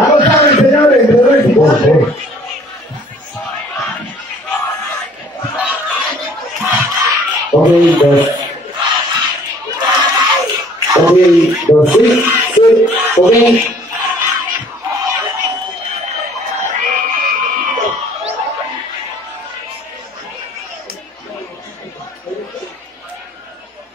Ya lo saben, señores, de no sí.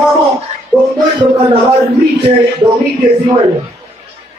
Continuamos con nuestro carnaval Miche 2019.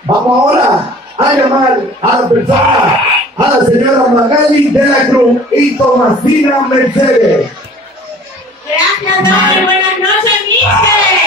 Vamos ahora a llamar a la persona, a la señora Magali de la Cruz y Tomasina Mercedes. Gracias, Doble. Buenas noches, Miche.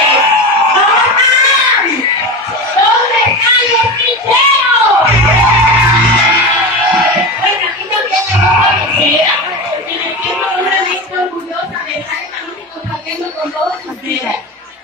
Ustedes.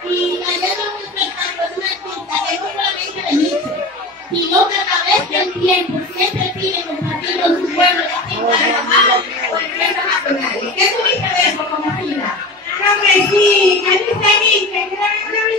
Y ayer nos espectáculo es una fiesta que no solamente de Miche, sino que a través del tiempo siempre pide compartir con su pueblo, ya sea en carnaval o en fiestas nacionales. ¿Qué tuviste de eso, Tomasina? Claro que sí, me dice a mí que quiero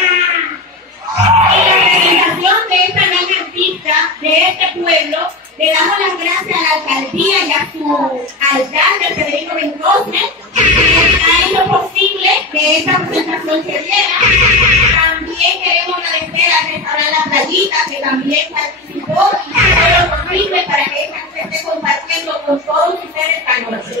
también participó y hizo lo posible para que esta se esté compartiendo con todos ustedes esta noche.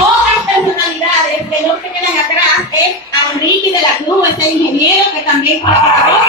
Otras personalidades que no se quedan atrás es a Enrique de la Cruz, este ingeniero que también colaboró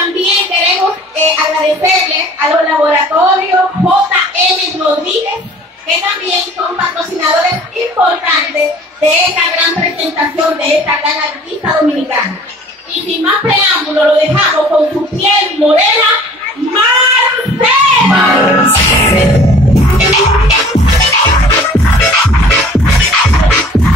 también queremos eh, agradecerle a los laboratorios JM Rodríguez, que también son patrocinadores importantes de esta gran presentación de esta gran artista dominicana. Y sin más preámbulo, lo dejamos con su piel morena, Marcela.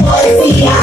Poesía,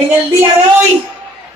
en el día de hoy.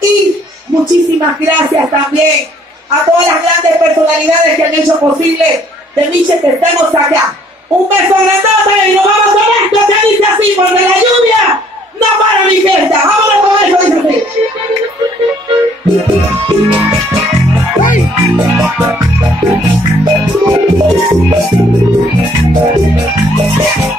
Y muchísimas gracias también a todas las grandes personalidades que han hecho posible de Miche que estemos acá. Un beso grandote y nos vamos con esto que dice así, porque la lluvia no para mi fiesta. Vámonos con eso, dice así.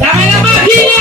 ¡Dame la magia!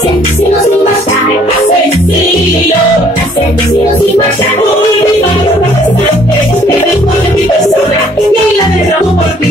Asesinos sin matar, asesinos, asesinos sin matar.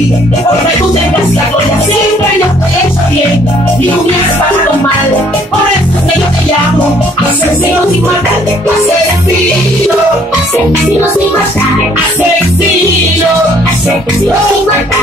Porque tú tengas la gloria. Siempre yo te he hecho bien. Ni un día has pasado mal. Por eso es que yo te llamo. Asesino sin matar. Asesino. Asesino sin matar. Asesino. Asesino sin matar.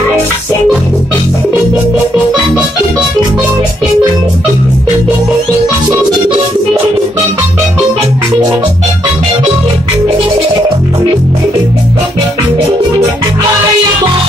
Ay, amor.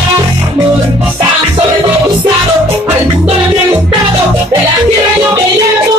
Santo le he gustado, al mundo le he preguntado, de la tierra yo me llevo.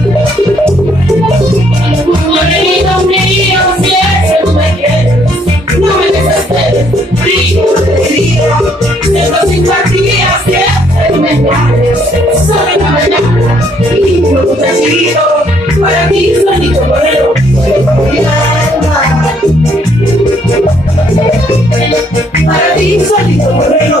solito correo,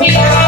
mirado.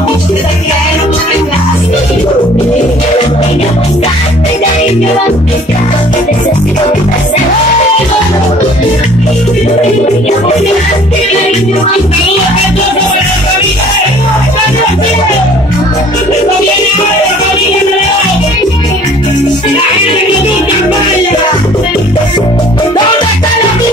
I'm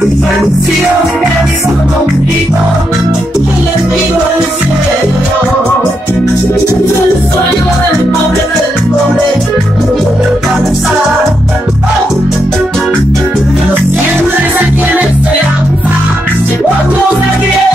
canción que hizo conmigo, que le cielo. El sueño del pobre, del pobre, no siempre se tiene esperanza, quiere.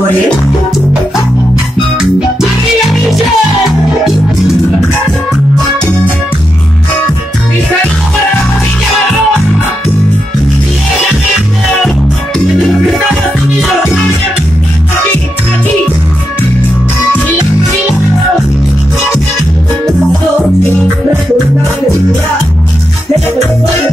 morir.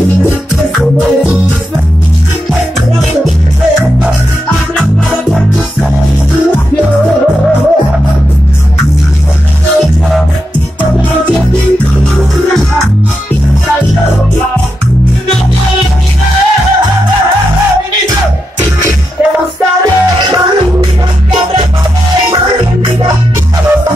Thank you.